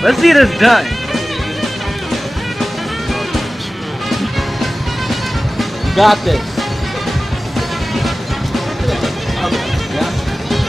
Let's see this done. You got this.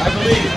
I believe.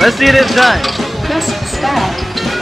Let's see this done. Press start.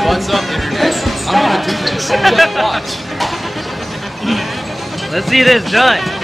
What's up, internet? I'm gonna do this. Just watch. Let's see this done.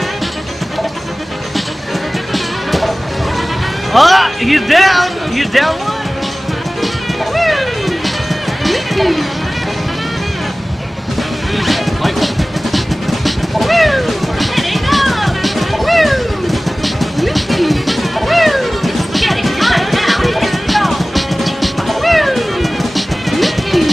Ah, he's down. He's down one.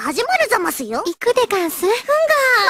始まるざますよ」行くでかんすふんが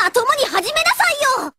まともに始めなさいよ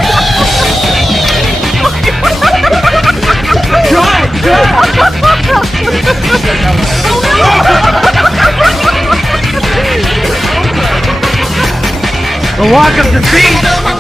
The walk of defeat.